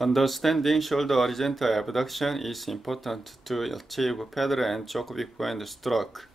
Understanding shoulder horizontal abduction is important to achieve Federer and Djokovic point stroke.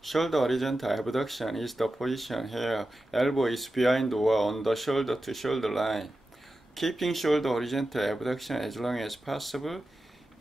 Shoulder horizontal abduction is the position here elbow is behind or on the shoulder to shoulder line. Keeping shoulder horizontal abduction as long as possible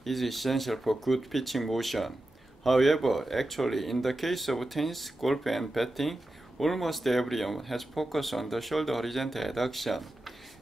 is essential for good pitching motion. However, actually, in the case of tennis, golf, and batting, almost everyone has focused on the shoulder horizontal abduction.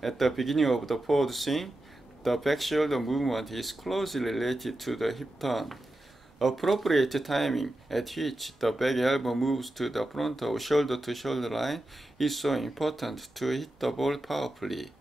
At the beginning of the forward the back shoulder movement is closely related to the hip turn. Appropriate timing at which the back elbow moves to the front of shoulder to shoulder line is so important to hit the ball powerfully.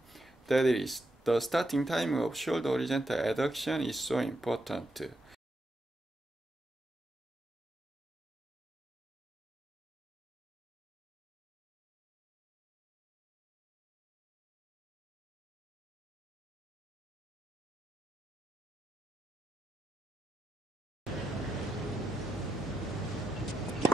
That is, the starting time of shoulder horizontal adduction is so important.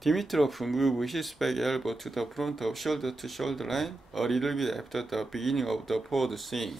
Dimitrov moved his back elbow to the front of shoulder to shoulder line a little bit after the beginning of the forward swing.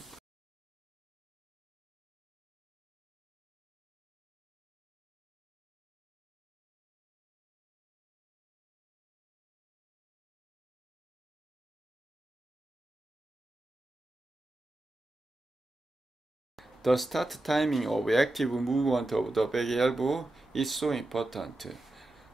The start timing of active movement of the back elbow is so important.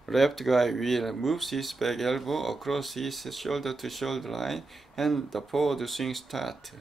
Left guy will move his back elbow across his shoulder to shoulder line and the forward swing start.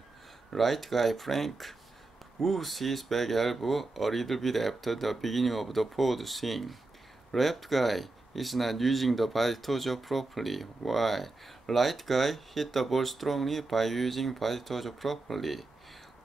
Right guy Frank moves his back elbow a little bit after the beginning of the forward swing. Left guy is not using the body torso properly, Why? right guy hit the ball strongly by using body torso properly.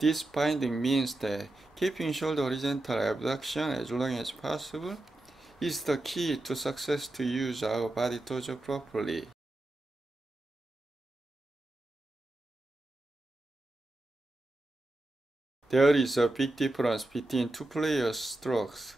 This finding means that keeping shoulder horizontal abduction as long as possible is the key to success to use our body torso properly. There is a big difference between two players' strokes.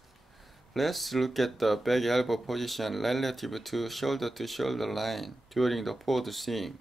Let's look at the back elbow position relative to shoulder to shoulder line during the forward swing.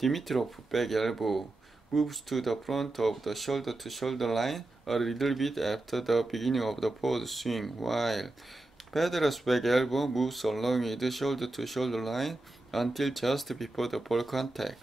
Dimitrov back elbow moves to the front of the shoulder to shoulder line a little bit after the beginning of the forward swing, while Federer's back elbow moves along with shoulder to shoulder line until just before the ball contact.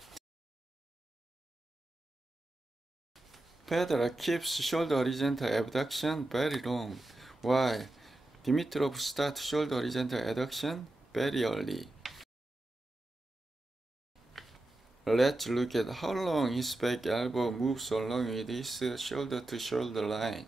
Federer keeps shoulder horizontal abduction very long, while Dimitrov starts shoulder horizontal adduction very early. Let's look at how long his back elbow moves along with his shoulder to shoulder line.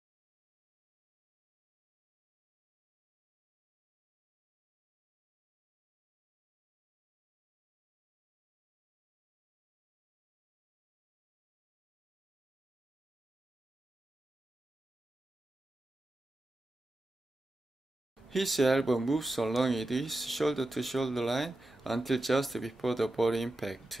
His elbow moves along with his shoulder to shoulder line until just before the ball impact.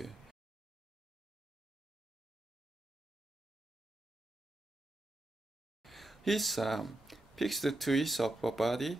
His arm, fixed to his upper body,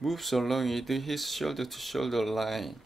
moves along with his shoulder to shoulder line.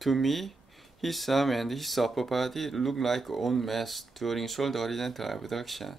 To me, his arm and his upper body look like one mass during shoulder horizontal abduction.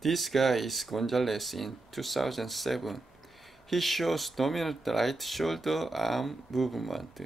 This guy is Gonzalez in 2007. He shows dominant right shoulder arm movement.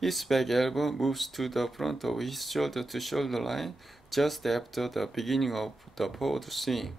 His back elbow moves to the front of his shoulder to shoulder line just after the beginning of the forward swing.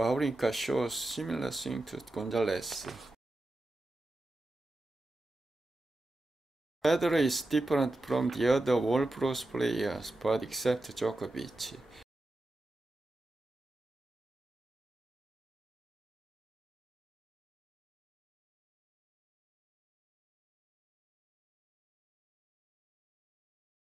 Wawrinka shows similar swing to Gonzalez. Federer is different from the other World Pros players, but except Djokovic.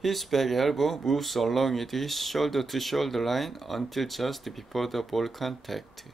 His back elbow moves along with his shoulder to shoulder line until just before the ball contact.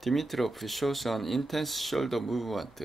Dimitrov shows an intense shoulder movement,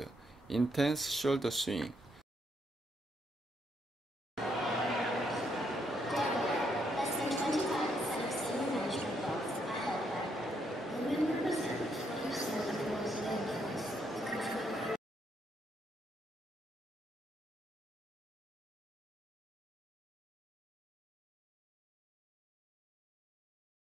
intense shoulder swing.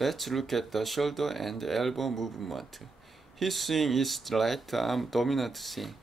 Let's look at the shoulder and elbow movement. His swing is right arm um, dominant swing.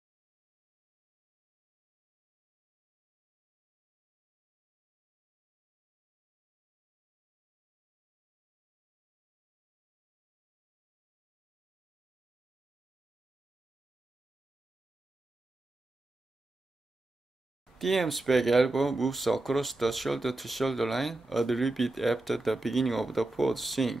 Thiem's back elbow moves across the shoulder to shoulder line a little bit after the beginning of the forward swing.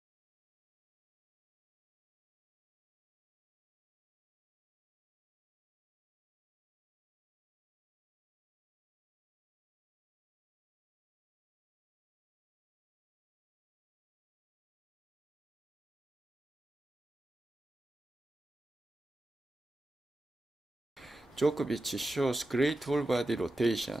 Djokovic shows great whole body rotation.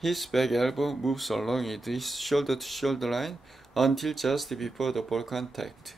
His back elbow moves along his shoulder to shoulder line until just before the ball contact.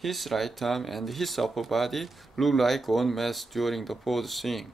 His right arm and his upper body look like one mass during the forward swing.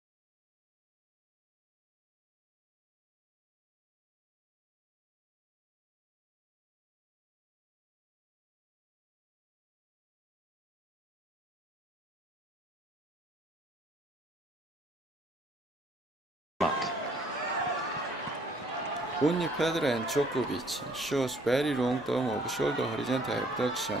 Only Federer and Djokovic shows very long term of shoulder horizontal abduction.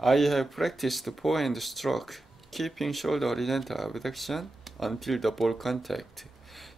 I have practiced forehand stroke, keeping shoulder horizontal abduction until the ball contact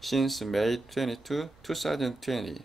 since May 22, 2020.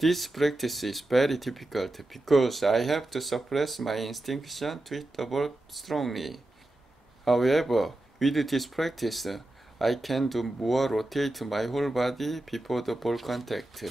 This practice is very difficult because I have to suppress my instinction to hit the ball strongly. However, with this practice, I can do more rotate my whole body before the ball contact.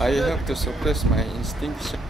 I have to suppress my instinction.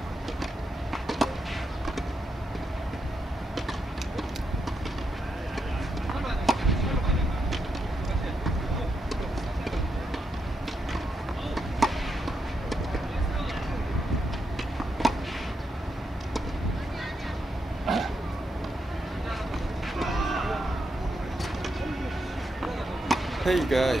guy.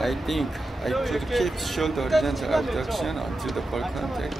I think I could keep shoulder oriented abduction until the ball contact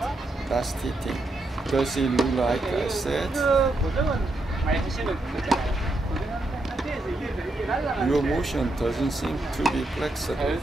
last hitting. Does it look like I said? Your motion doesn't seem to be flexible.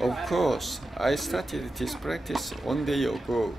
Of course, I started this practice one day ago.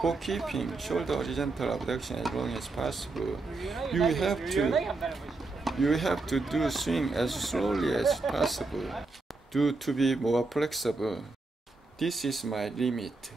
For keeping shoulder horizontal abduction as long as possible, you have to you have to do swing as slowly as possible. Do to be more flexible. This is my limit.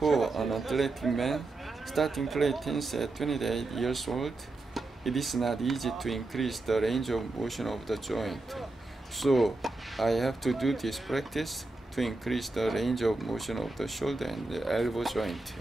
For an athletic man, starting play tennis at 28 years old, it is not easy to increase the range of motion of the joint. So I have to do this practice to increase the range of motion of the shoulder and the elbow joint.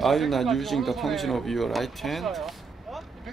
Are you not using the function of your right hand?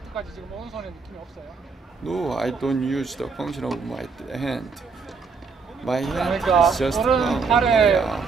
어? 이펙트까지 지금 오른손에 느낌이 없어요. No, I don't use the function of my hand. My hand 그러니까 is just 오른 one. 팔에 Yeah.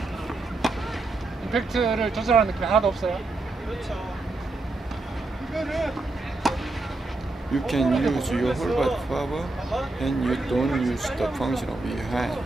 임팩트를 조절하는 느낌이 하나도 없어요. You can use your whole body power and you don't use the function of your hand.